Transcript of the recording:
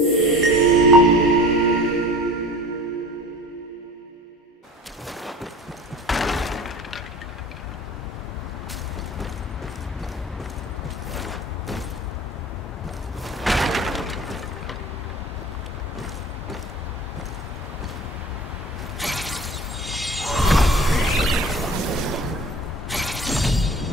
Bye.